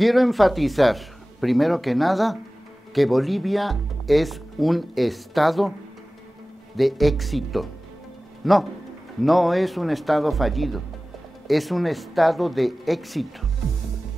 Quiero enfatizar, primero que nada, que Bolivia es un estado de éxito. No, no es un estado fallido, es un estado de éxito.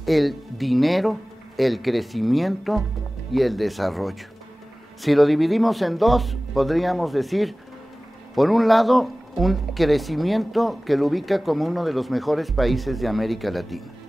El dinero, el crecimiento y el desarrollo. Si lo dividimos en dos, podríamos decir, por un lado, un crecimiento que lo ubica como uno de los mejores países de América Latina.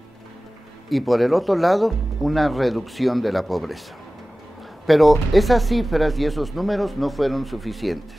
Y por el otro lado, una reducción de la pobreza. Pero esas cifras y esos números no fueron suficientes.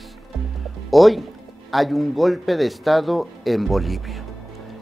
Hoy hay un golpe de Estado en Bolivia.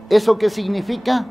¿Eso qué significa?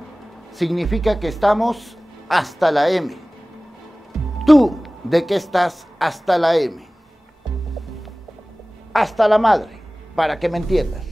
Significa que estamos hasta la M. ¿Tú de qué estás hasta la M? Hasta la madre para que me entiendas.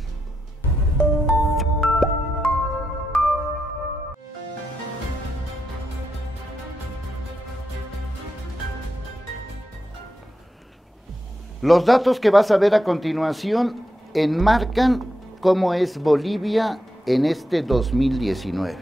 Los datos que vas a ver a continuación enmarcan cómo es Bolivia en este 2019.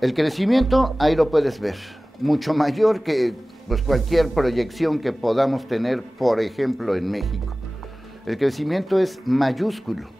El crecimiento, ahí lo puedes ver, mucho mayor que pues, cualquier proyección que podamos tener, por ejemplo, en México. El crecimiento es mayúsculo,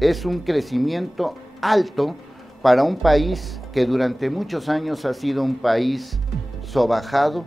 es un crecimiento alto para un país que durante muchos años ha sido un país sobajado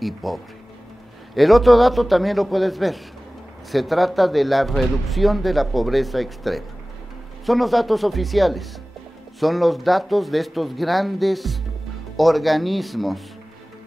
y pobre. El otro dato también lo puedes ver. Se trata de la reducción de la pobreza extrema. Son los datos oficiales, son los datos de estos grandes organismos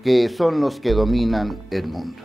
que son los que dominan el mundo.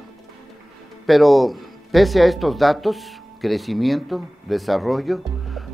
Pero Pese a estos datos, crecimiento, desarrollo,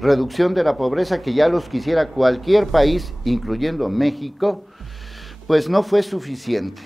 reducción de la pobreza que ya los quisiera cualquier país, incluyendo México, pues no fue suficiente.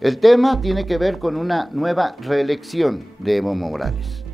El tema tiene que ver con una nueva reelección de Evo Morales.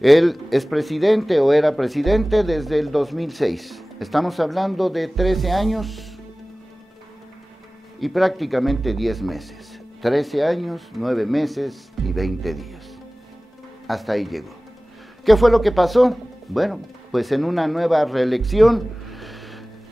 Él es presidente o era presidente desde el 2006. Estamos hablando de 13 años y prácticamente 10 meses. 13 años, 9 meses y 20 días hasta ahí llegó. ¿Qué fue lo que pasó? Bueno, pues en una nueva reelección,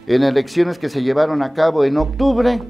en elecciones que se llevaron a cabo en octubre,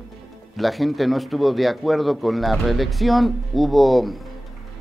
la gente no estuvo de acuerdo con la reelección, hubo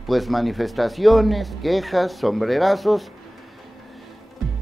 pues manifestaciones, quejas, sombrerazos.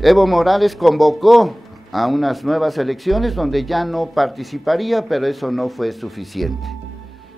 Evo Morales convocó a unas nuevas elecciones donde ya no participaría, pero eso no fue suficiente.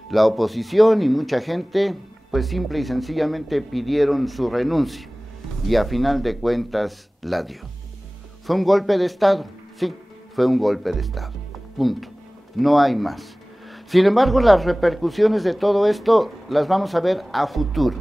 La oposición y mucha gente pues simple y sencillamente pidieron su renuncia y a final de cuentas la dio. Fue un golpe de Estado, sí, fue un golpe de Estado, punto, no hay más. Sin embargo, las repercusiones de todo esto las vamos a ver a futuro.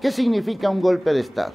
¿Qué significa un golpe de Estado?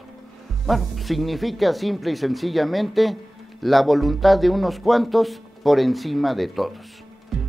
Bueno, significa simple y sencillamente la voluntad de unos cuantos por encima de todos.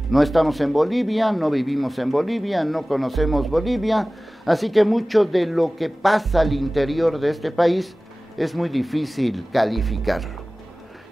No estamos en Bolivia, no vivimos en Bolivia, no conocemos Bolivia, Así que mucho de lo que pasa al interior de este país es muy difícil calificarlo.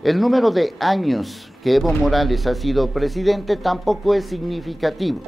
El número de años que Evo Morales ha sido presidente tampoco es significativo.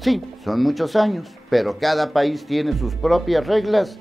Sí, son muchos años, pero cada país tiene sus propias reglas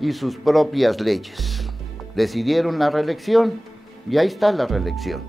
y sus propias leyes. Decidieron la reelección y ahí está la reelección.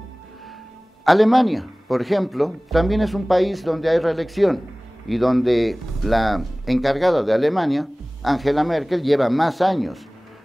Alemania, por ejemplo, también es un país donde hay reelección y donde la encargada de Alemania, Angela Merkel, lleva más años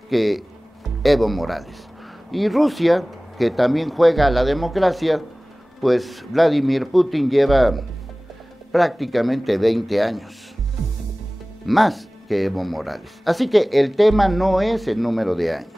que Evo Morales. Y Rusia, que también juega a la democracia, pues Vladimir Putin lleva prácticamente 20 años, más que Evo Morales. Así que el tema no es el número de años.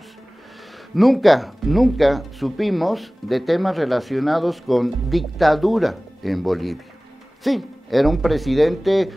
Nunca, nunca supimos de temas relacionados con dictadura en Bolivia. Sí, era un presidente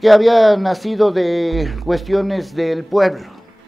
que había nacido de cuestiones del pueblo,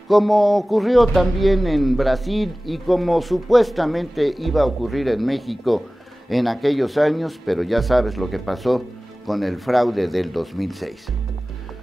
como ocurrió también en Brasil y como supuestamente iba a ocurrir en México en aquellos años, pero ya sabes lo que pasó con el fraude del 2006.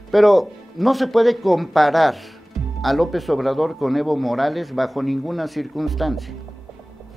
Pero no se puede comparar a López Obrador con Evo Morales bajo ninguna circunstancia.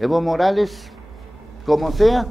Evo Morales, como sea,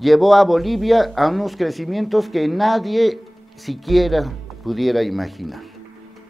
llevó a Bolivia a unos crecimientos que nadie siquiera pudiera imaginar.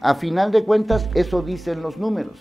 A final de cuentas, eso dicen los números.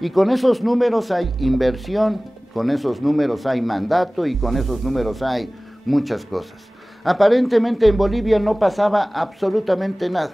Y con esos números hay inversión, con esos números hay mandato y con esos números hay muchas cosas. Aparentemente en Bolivia no pasaba absolutamente nada.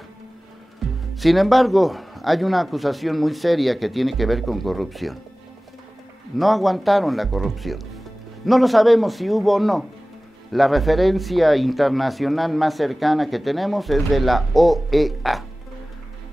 Sin embargo, hay una acusación muy seria que tiene que ver con corrupción. No aguantaron la corrupción. No lo sabemos si hubo o no. La referencia internacional más cercana que tenemos es de la OEA,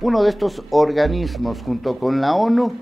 uno de estos organismos junto con la ONU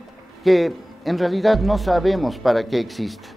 que en realidad no sabemos para qué existe.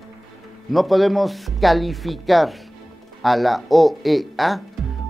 No podemos calificar a la OEA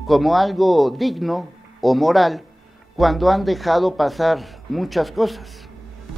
como algo digno o moral cuando han dejado pasar muchas cosas.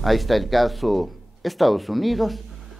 Ahí está el caso Estados Unidos,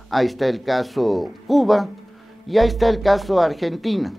ahí está el caso Cuba y ahí está el caso Argentina,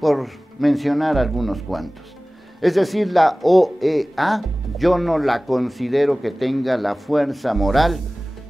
por mencionar algunos cuantos. Es decir, la OEA yo no la considero que tenga la fuerza moral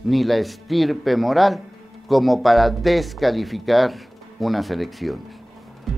ni la estirpe moral como para descalificar unas elecciones.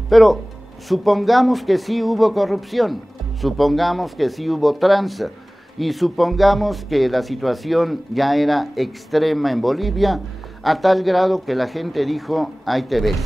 Pero supongamos que sí hubo corrupción, supongamos que sí hubo tranza y supongamos que la situación ya era extrema en Bolivia a tal grado que la gente dijo, ahí te ves.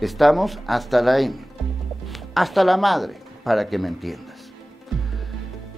Estamos hasta la M, hasta la madre, para que me entiendas.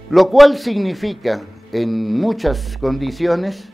Lo cual significa, en muchas condiciones,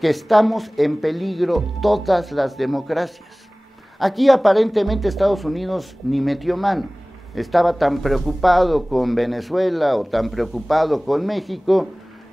que estamos en peligro todas las democracias. Aquí aparentemente Estados Unidos ni metió mano estaba tan preocupado con Venezuela o tan preocupado con México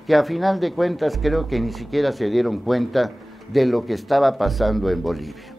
que a final de cuentas creo que ni siquiera se dieron cuenta de lo que estaba pasando en Bolivia.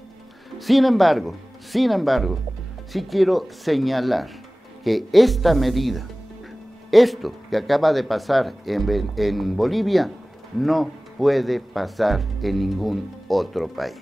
Sin embargo, sin embargo, sí quiero señalar que esta medida, esto que acaba de pasar en, en Bolivia, no puede pasar en ningún otro país.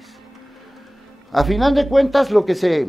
A final de cuentas, lo que se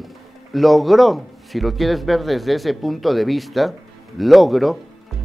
logró si lo quieres ver desde ese punto de vista, logro,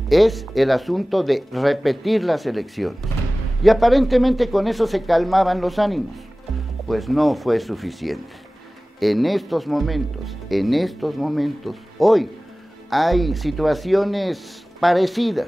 es el asunto de repetir las elecciones. Y aparentemente con eso se calmaban los ánimos. Pues no fue suficiente. En estos momentos, en estos momentos, hoy hay situaciones parecidas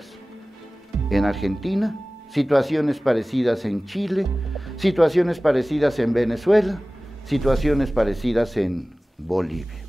en Argentina, situaciones parecidas en Chile, situaciones parecidas en Venezuela, situaciones parecidas en Bolivia.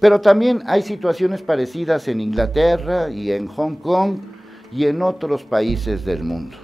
Pero también hay situaciones parecidas en Inglaterra y en Hong Kong y en otros países del mundo.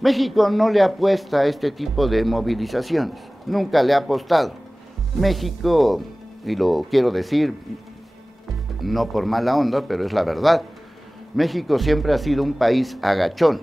México no le apuesta a este tipo de movilizaciones, nunca le ha apostado. México, y lo quiero decir no por mala onda, pero es la verdad, México siempre ha sido un país agachón.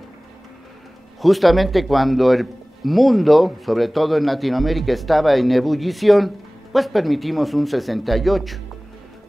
Justamente cuando el mundo, sobre todo en Latinoamérica, estaba en ebullición, pues permitimos un 68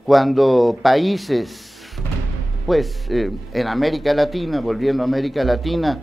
cuando países, pues eh, en América Latina, volviendo a América Latina,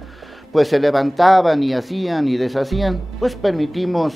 pues se levantaban y hacían y deshacían, pues permitimos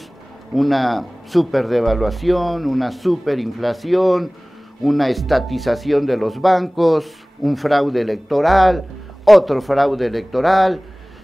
una superdevaluación, una superinflación, una estatización de los bancos, un fraude electoral, otro fraude electoral,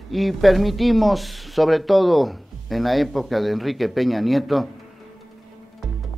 y permitimos, sobre todo en la época de Enrique Peña Nieto,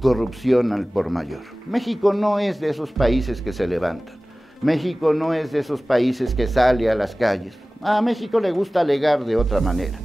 corrupción al por mayor. México no es de esos países que se levantan. México no es de esos países que sale a las calles. A México le gusta alegar de otra manera.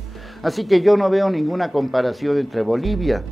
Así que yo no veo ninguna comparación entre Bolivia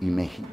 y México.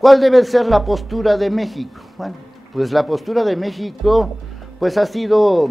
¿Cuál debe ser la postura de México? Bueno, pues la postura de México pues ha sido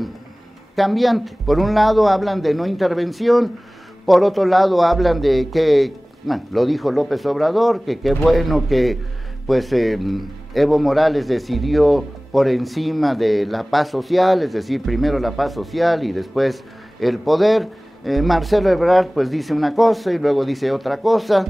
cambiante. Por un lado hablan de no intervención, por otro lado hablan de que bueno, lo dijo López Obrador, que qué bueno que pues em, Evo Morales decidió por encima de la paz social, es decir, primero la paz social y después el poder. Eh, Marcelo Ebrard pues dice una cosa y luego dice otra cosa.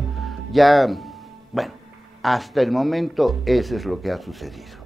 Ya, bueno, hasta el momento eso es lo que ha sucedido.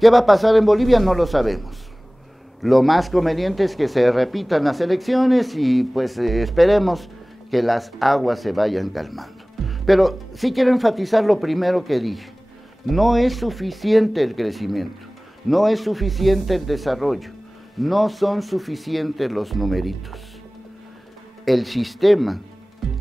¿Qué va a pasar en Bolivia? No lo sabemos. Lo más conveniente es que se repitan las elecciones y pues eh, esperemos que las aguas se vayan calmando. Pero sí quiero enfatizar lo primero que dije. No es suficiente el crecimiento, no es suficiente el desarrollo, no son suficientes los numeritos. El sistema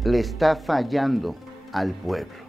le está fallando al pueblo,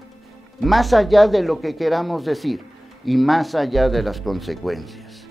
más allá de lo que queramos decir y más allá de las consecuencias.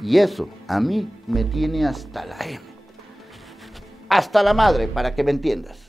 Y eso a mí me tiene hasta la M, hasta la madre, para que me entiendas.